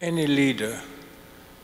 Any leader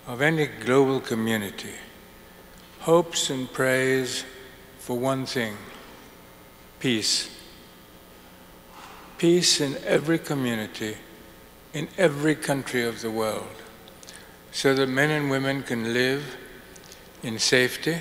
of any global community hopes and prays for one thing peace. Peace in every community, in every country of the world, so that men and women can live in safety,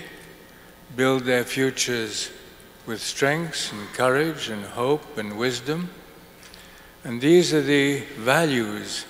build their futures with strength and courage and hope and wisdom. And these are the values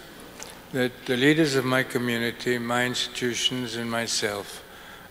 that the leaders of my community, my institutions, and myself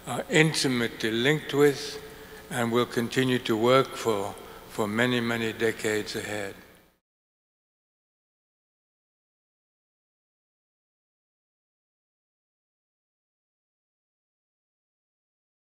are intimately linked with and will continue to work for for many, many decades ahead.